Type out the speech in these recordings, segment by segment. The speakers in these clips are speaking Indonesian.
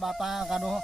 bapak kado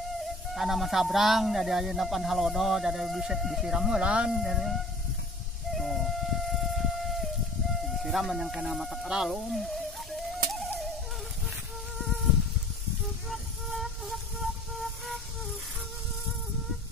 tanaman sabrang dari ayo napan halodo dari bisa disiram helan dari oh disiram yang kena mata ralum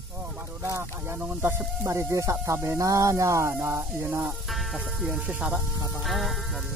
oh baru dah aya nungun tas bari tabena nya nah ieu na tas ieu si sara satara dari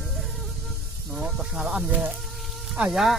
no tos ngalaan ge. Aya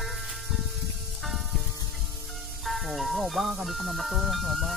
oh loba di nama tuh loba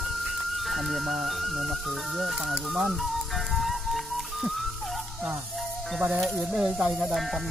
kan dia mah nu masih ieu pangajuman nah kepada ieu deui taina dan kan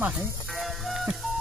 mah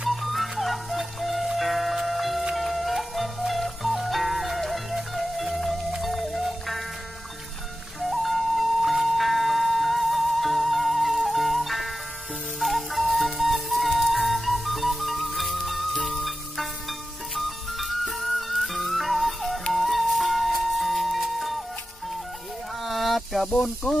kebunku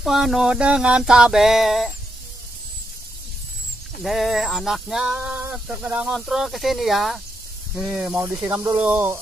penuh dengan cabe. Deh, anaknya terkena ngontrol ke sini ya. Nih, mau disiram dulu.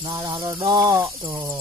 Nah, ada do tuh.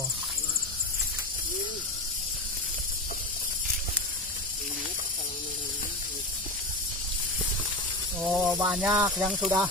Oh, banyak yang sudah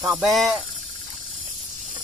cabe.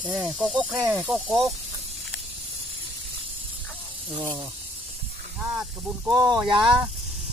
Nih, kokok nih, kokok. Oh. Lihat kebunku ya.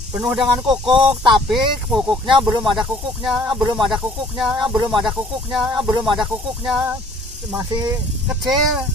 Penuh dengan kokok, tapi kokoknya belum ada kokoknya, belum ada kokoknya, belum ada kokoknya, belum ada kokoknya. Masih kecil.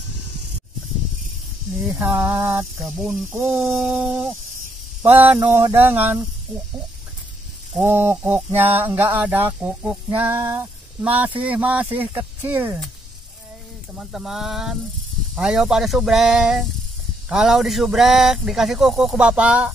Lihat kebunku penuh dengan kukuk. Kukuknya enggak ada kukuknya, masih masih kecil. Teman-teman, ayo pada subrek. Kalau disubrek dikasih kuku ke bapak.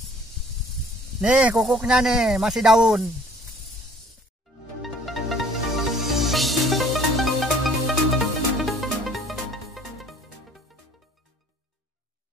Nih kukuknya nih masih daun.